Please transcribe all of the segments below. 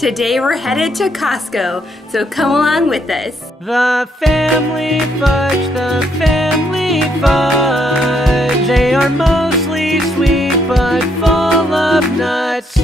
Today we're headed to Costco, so come along with us. The family fudge, the family fudge. They are mostly sweet but full of nuts.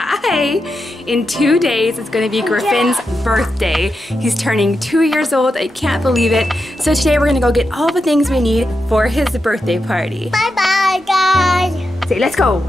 Hi! In two days, it's gonna be oh, Griffin's birthday. He's turning two years old, I can't believe it. So today we're gonna go get all the things we need for his birthday party. Bye bye, guys. Say, let's go!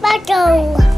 Let's go.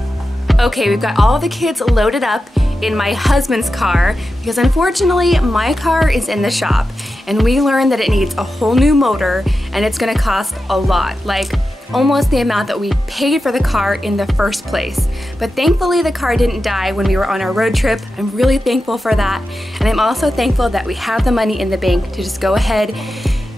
Okay, we've got all the kids loaded up in my husband's car because unfortunately my car is in the shop and we learned that it needs a whole new motor and it's gonna cost a lot, like almost the amount that we paid for the car in the first place. But thankfully the car didn't die when we were on our road trip. I'm really thankful for that. And I'm also thankful that we have the money in the bank to just go ahead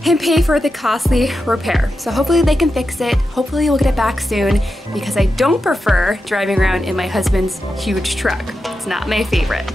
and pay for the costly repair. So hopefully they can fix it. Hopefully we'll get it back soon because I don't prefer driving around in my husband's huge truck. It's not my favorite.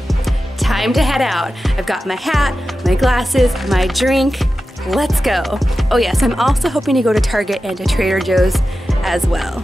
Time to head out. I've got my hat, my glasses, my drink. Let's go. Oh yes, I'm also hoping to go to Target and to Trader Joe's as well.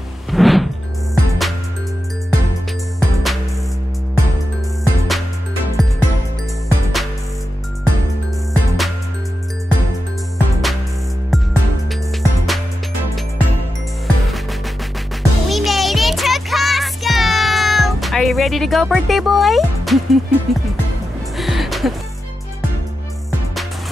Ready to go, birthday boy?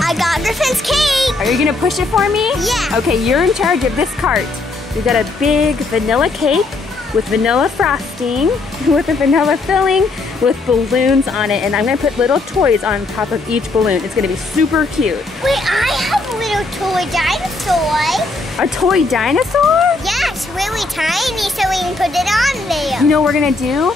I got Griffin's cake. Are you gonna push it for me? Yeah. Okay, you're in charge of this cart. We got a big vanilla cake with vanilla frosting, with a vanilla filling, with balloons on it, and I'm gonna put little toys on top of each balloon. It's gonna be super cute. Wait, I have a little toy dinosaur. A toy dinosaur? Yes, really tiny, so we can put it on there. You know what we're gonna do?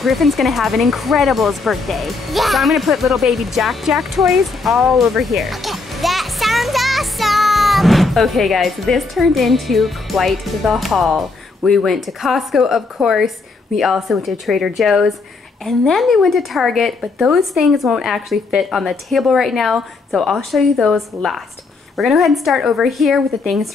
Griffin's gonna have an Incredibles birthday. Yeah. So I'm gonna put little baby Jack Jack toys all over here. Okay, that sounds awesome. Okay guys, this turned into quite the haul. We went to Costco, of course. We also went to Trader Joe's. And then we went to Target, but those things won't actually fit on the table right now, so I'll show you those last. We're gonna go ahead and start over here with the things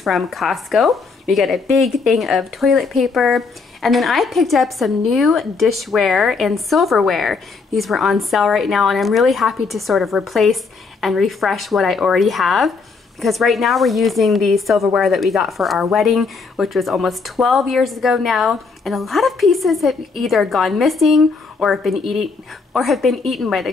from Costco. We got a big thing of toilet paper, and then I picked up some new dishware and silverware. These were on sale right now, and I'm really happy to sort of replace and refresh what I already have because right now we're using the silverware that we got for our wedding, which was almost 12 years ago now, and a lot of pieces have either gone missing or have been eating or have been eaten by the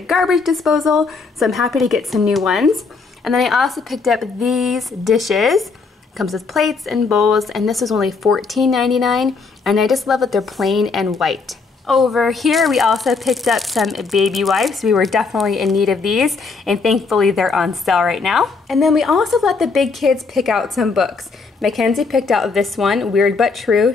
garbage disposal. So I'm happy to get some new ones. And then I also picked up these dishes. Comes with plates and bowls, and this was only $14.99, and I just love that they're plain and white. Over here, we also picked up some baby wipes. We were definitely in need of these, and thankfully they're on sale right now. And then we also let the big kids pick out some books. Mackenzie picked out this one, Weird But True.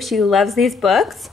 She loves these books.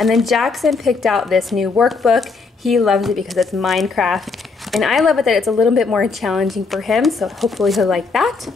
And then Jackson picked out this new workbook. He loves it because it's Minecraft. And I love it that it's a little bit more challenging for him, so hopefully he'll like that.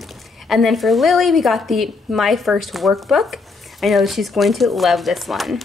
And then for Lily, we got the My First Workbook. I know she's going to love this one.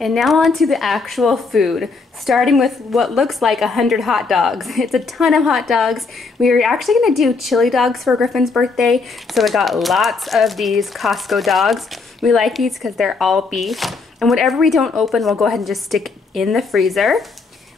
And now on to the actual food, starting with what looks like 100 hot dogs. It's a ton of hot dogs. We are actually gonna do chili dogs for Griffin's birthday, so I got lots of these Costco dogs. We like these because they're all beef. And whatever we don't open, we'll go ahead and just stick in the freezer.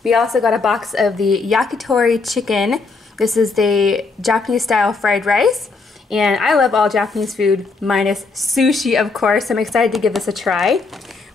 We also got a box of the yakitori chicken. This is the Japanese style fried rice. And I love all Japanese food, minus sushi, of course. I'm excited to give this a try.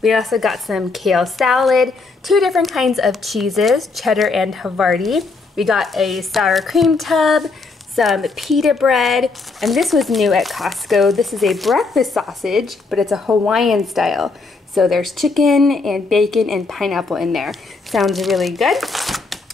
We also got some kale salad, two different kinds of cheeses, cheddar and Havarti. We got a sour cream tub, some pita bread, and this was new at Costco. This is a breakfast sausage, but it's a Hawaiian style. So there's chicken and bacon and pineapple in there. Sounds really good.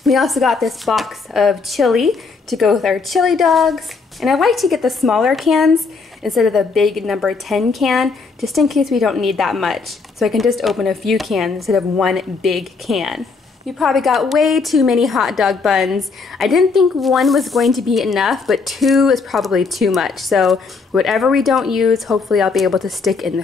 We also got this box of chili to go with our chili dogs. And I like to get the smaller cans instead of the big number 10 can, just in case we don't need that much. So I can just open a few cans instead of one big can. You probably got way too many hot dog buns. I didn't think one was going to be enough, but two is probably too much. So whatever we don't use, hopefully I'll be able to stick in the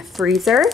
freezer.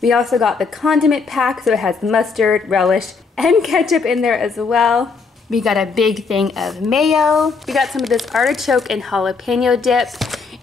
We also got the condiment pack, so it has mustard, relish, and ketchup in there as well. We got a big thing of mayo. We got some of this artichoke and jalapeno dip.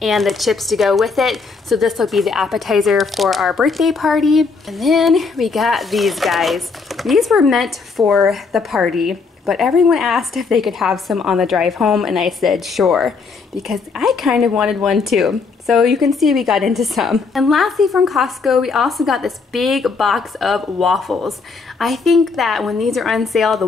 And the chips to go with it. So this will be the appetizer for our birthday party. And then we got these guys. These were meant for the party, but everyone asked if they could have some on the drive home and I said sure because I kind of wanted one too. So you can see we got into some. And lastly from Costco, we also got this big box of waffles. I think that when these are on sale, the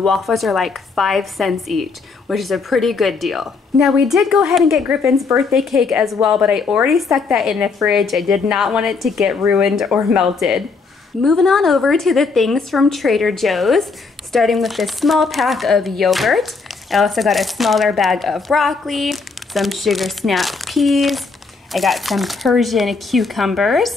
waffles are like five cents each, which is a pretty good deal. Now we did go ahead and get Griffin's birthday cake as well, but I already stuck that in the fridge. I did not want it to get ruined or melted. Moving on over to the things from Trader Joe's, starting with this small pack of yogurt. I also got a smaller bag of broccoli, some sugar snap peas, I got some Persian cucumbers.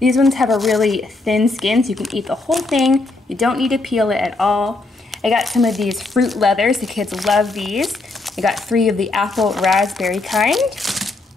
These ones have a really thin skin, so you can eat the whole thing. You don't need to peel it at all. I got some of these fruit leathers. The kids love these. I got three of the apple raspberry kind.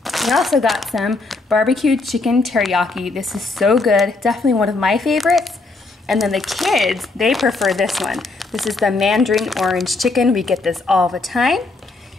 I also got some barbecue chicken teriyaki. This is so good. Definitely one of my favorites. And then the kids, they prefer this one. This is the mandarin orange chicken. We get this all the time.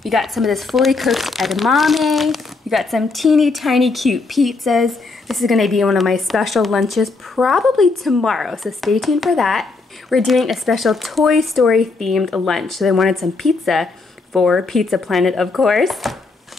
You got some of this fully cooked edamame. You got some teeny tiny cute pizzas. This is gonna be one of my special lunches probably tomorrow, so stay tuned for that. We're doing a special Toy Story themed lunch, so they wanted some pizza for Pizza Planet, of course.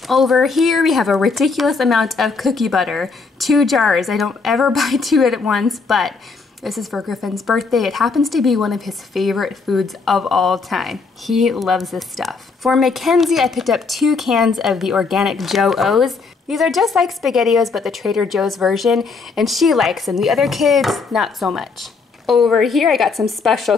Over here, we have a ridiculous amount of cookie butter. Two jars. I don't ever buy two at once, but this is for Griffin's birthday. It happens to be one of his favorite foods of all time. He loves this stuff. For Mackenzie, I picked up two cans of the organic Joe-O's. These are just like SpaghettiOs, but the Trader Joe's version, and she likes them. The other kids, not so much. Over here, I got some special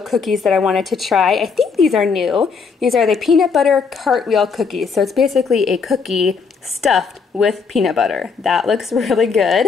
cookies that I wanted to try. I think these are new. These are the peanut butter cartwheel cookies. So it's basically a cookie stuffed with peanut butter. That looks really good.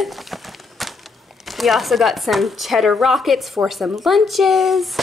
We also got some cheddar rockets for some lunches.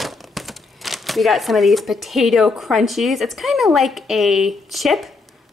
We got some of these potato crunchies. It's kind of like a chip,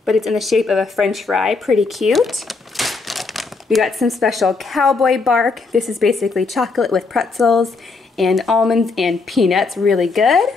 but it's in the shape of a french fry. Pretty cute. We got some special cowboy bark. This is basically chocolate with pretzels and almonds and peanuts. Really good.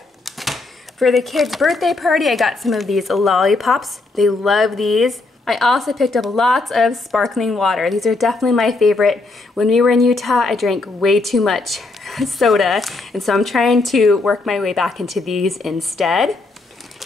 For the kids' birthday party, I got some of these lollipops. They love these. I also picked up lots of sparkling water. These are definitely my favorite. When we were in Utah, I drank way too much soda, and so I'm trying to work my way back into these instead.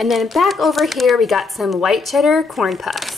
And then back over here, we got some white cheddar corn puffs.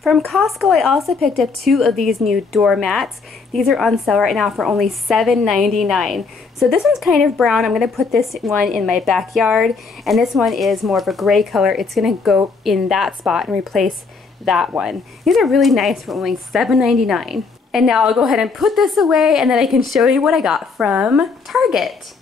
From Costco, I also picked up two of these new doormats. These are on sale right now for only $7.99. So this one's kind of brown. I'm going to put this one in my backyard, and this one is more of a gray color. It's going to go in that spot and replace that one. These are really nice for only $7.99. And now I'll go ahead and put this away and then I can show you what I got from Target.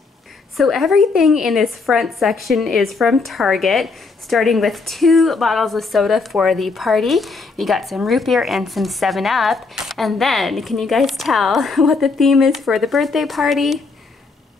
So everything in this front section is from Target, starting with two bottles of soda for the party. We got some root beer and some 7-Up. And then, can you guys tell what the theme is for the birthday party?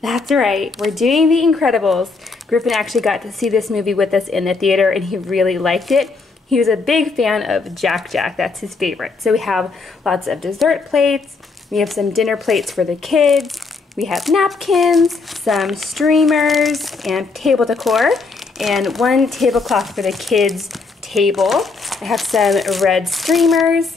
That's right, we're doing The Incredibles. Griffin actually got to see this movie with us in the theater and he really liked it. He was a big fan of Jack Jack. That's his favorite. So we have lots of dessert plates. We have some dinner plates for the kids. We have napkins, some streamers, and table decor, and one tablecloth for the kids' table. I have some red streamers.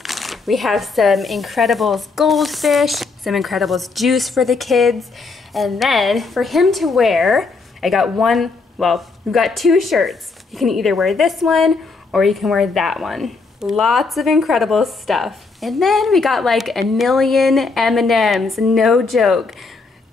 We have some Incredibles goldfish, some Incredibles juice for the kids. And then for him to wear, I got one, well, we've got two shirts. You can either wear this one or you can wear that one. Lots of incredible stuff. And then we got like a million M&Ms, no joke.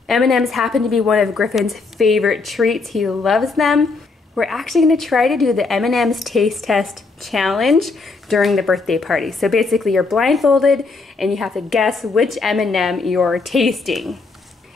M&Ms happen to be one of Griffin's favorite treats. He loves them. We're actually going to try to do the M&M's taste test challenge during the birthday party. So basically you're blindfolded and you have to guess which M&M you're tasting.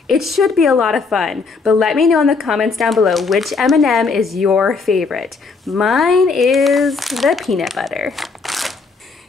It should be a lot of fun, but let me know in the comments down below which M&M is your favorite. Mine is the peanut butter.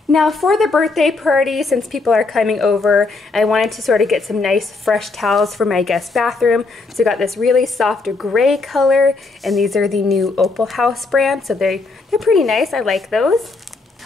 Now for the birthday party, since people are coming over, I wanted to sort of get some nice fresh towels for my guest bathroom. So I got this really soft gray color, and these are the new Opal House brand, so they, they're pretty nice. I like those.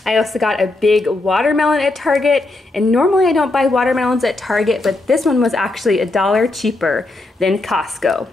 I also got a big watermelon at Target, and normally I don't buy watermelons at Target, but this one was actually a dollar cheaper than Costco.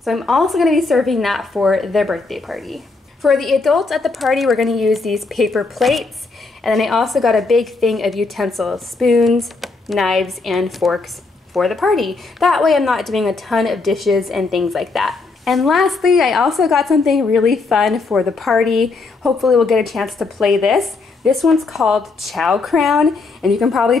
So I'm also gonna be serving that for the birthday party. For the adults at the party, we're gonna use these paper plates, And then I also got a big thing of utensils, spoons, knives, and forks for the party. That way I'm not doing a ton of dishes and things like that. And lastly, I also got something really fun for the party. Hopefully we'll get a chance to play this. This one's called Chow Crown, and you can probably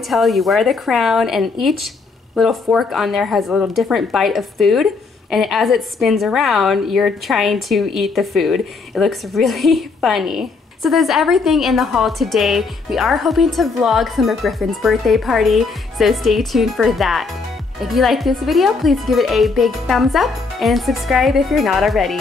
tell you wear the crown and each little fork on there has a little different bite of food. And as it spins around, you're trying to eat the food. It looks really funny. So there's everything in the haul today. We are hoping to vlog some of Griffin's birthday party, so stay tuned for that. If you like this video, please give it a big thumbs up and subscribe if you're not already.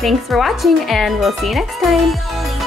Thanks for watching and we'll see you next time.